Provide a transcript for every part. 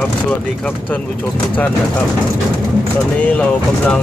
ครับสวัสดีครับท่านผู้ชมทุกท่านนะครับ ตอนนี้เรากำลัง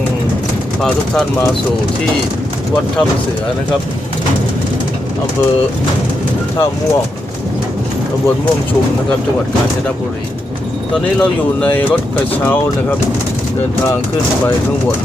พาทุกท่านมาสู่ที่วัดถ้ำเสือนะครับอำเภอท่าม่วงตำบลม่วงชุมนะครับ จังหวัดกาญจนบุรี ตอนนี้เราอยู่ในรถกระเช้านะครับ เดินทางขึ้นไปข้างบน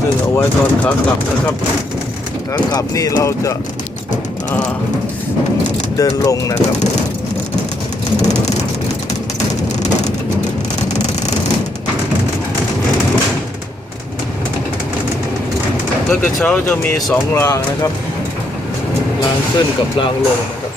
ซึ่งเอาไว้ตอนขากลับนะครับขากลับนี่เราจะาเดินลงนะครับ รถกระเช้าจะมีสองรางนะครับรางขึ้นกับรางลงนะครับ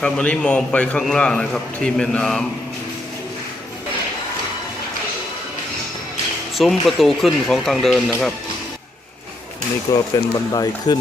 ครับวันนี้มองไปข้างล่างนะครับที่แม่น้ำซุ้มประตูขึ้นของทางเดินนะครับนี่ก็เป็นบันไดขึ้น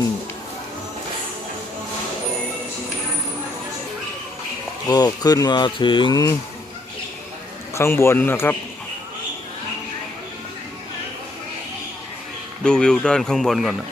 ก็ขึ้นมาถึงข้างบนนะครับ ดูวิวด้านข้างบนก่อนนะ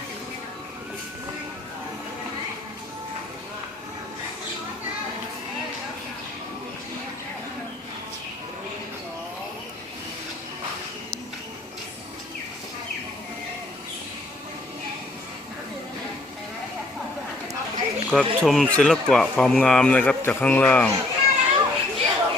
ครับชมศิลปะความงามนะครับจากข้างล่าง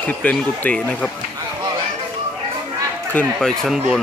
ที่เป็นกุฏินะครับ ขึ้นไปชั้นบน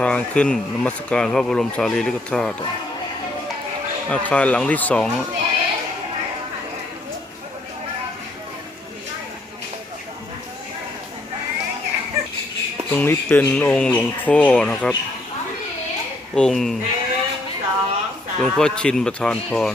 ทางขึ้นนมัสการพระบรมสารีริกธาตุอาคารหลังที่สองตรงนี้เป็นองค์หลวงพ่อนะครับ องค์หลวงพ่อชินประธานพร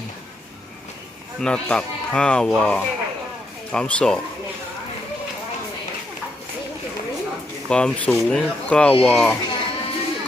หน้าตักห้าวาสามศอกความสูง9วา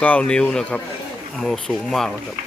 9 นิ้วนะครับโมสูงมากนะครับ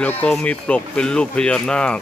แล้วก็มีปลกเป็นรูปพญานาค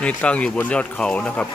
นี่ตั้งอยู่บนยอดเขานะครับ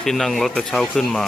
ที่นั่งรถกระเช้าขึ้นมา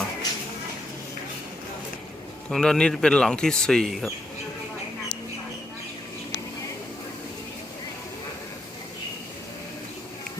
ทางด้านนี้เป็นหลังที่สี่ครับ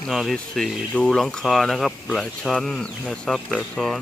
หน้าที่สี่ดูหลังคานะครับ หลายชั้นหลายซับหลายซ้อน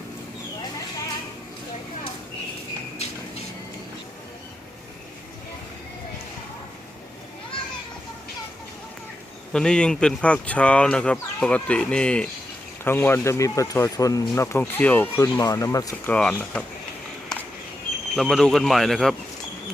ตอนนี้ยังเป็นภาคเช้านะครับ ปกตินี่ทั้งวันจะมีประชาชนนักท่องเที่ยวขึ้นมานมัสการนะครับ เรามาดูกันใหม่นะครับ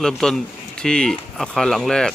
เริ่มต้นที่อาคารหลังแรก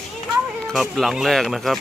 ครับหลังแรกนะครับ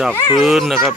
จากพื้นนะครับ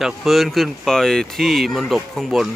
จากพื้นขึ้นไปที่มณฑปข้างบน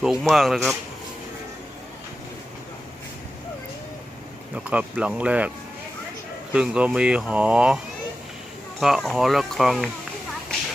สูงมากนะครับนะครับหลังแรก ซึ่งก็มีหอ ระหอระฆัง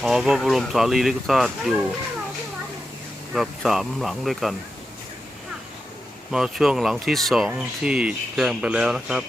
หอพระบรมสารีริกธาตุอยู่กับสามหลังด้วยกัน มาช่วงหลังที่สองที่แจ้งไปแล้วนะครับ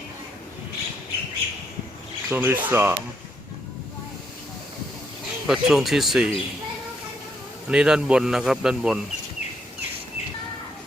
ช่วงที่สามก็ช่วงที่สี่อันนี้ด้านบนนะครับด้านบน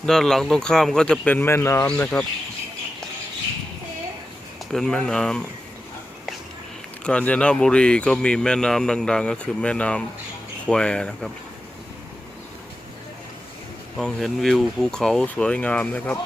ด้านหลังตรงข้ามก็จะเป็นแม่น้ำนะครับ เป็นแม่น้ำ กาญจนบุรีก็มีแม่น้ำดัง ๆ ก็คือแม่น้ำแควนะครับ มองเห็นวิวภูเขาสวยงามนะครับ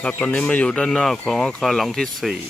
ครับตอนนี้มาอยู่ด้านหน้าของอาคารหลังที่สี่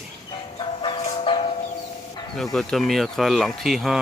แล้วก็จะมีอาคารหลังที่ห้า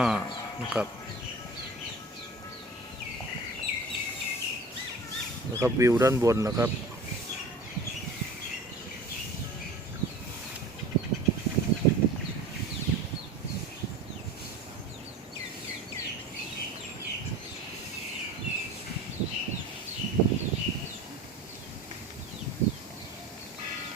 นะครับนะครับวิวด้านบนนะครับ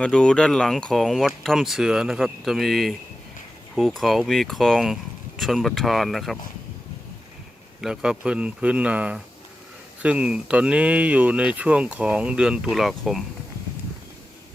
มาดูด้านหลังของวัดถ้ำเสือนะครับ จะมีภูเขามีคลองชนประทานนะครับ แล้วก็พื้นพื้นนา ซึ่งตอนนี้อยู่ในช่วงของเดือนตุลาคม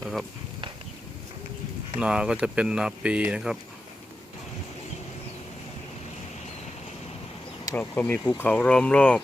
นะครับ นาก็จะเป็นนาปีนะครับครับก็มีภูเขาล้อมรอบ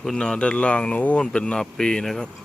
คุณนาด้านล่างโน้นเป็นนาปีนะครับ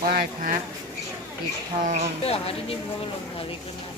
ไหว้พระปิดทองเรื่องอะไรที่นี่มันลงทะเลกันมา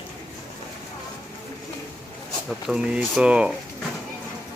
ครับตรงนี้ก็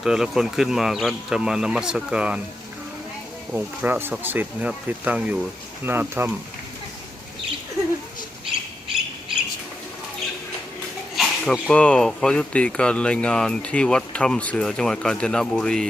แต่ละคนขึ้นมาก็จะมานมัสการ องค์พระศักดิ์สิทธิ์นะครับที่ตั้งอยู่หน้าถ้ำครับก็ขอยุติการรายงานที่วัดถ้ำเสือจังหวัดกาญจนบุรี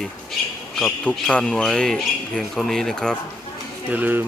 กับทุกท่านไว้เพียงเท่านี้นะครับ อย่าลืม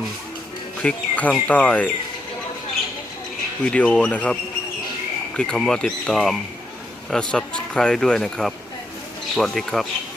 คลิกข้างใต้วิดีโอนะครับ คลิกคำว่าติดตามและ Subscribe ด้วยนะครับ สวัสดีครับ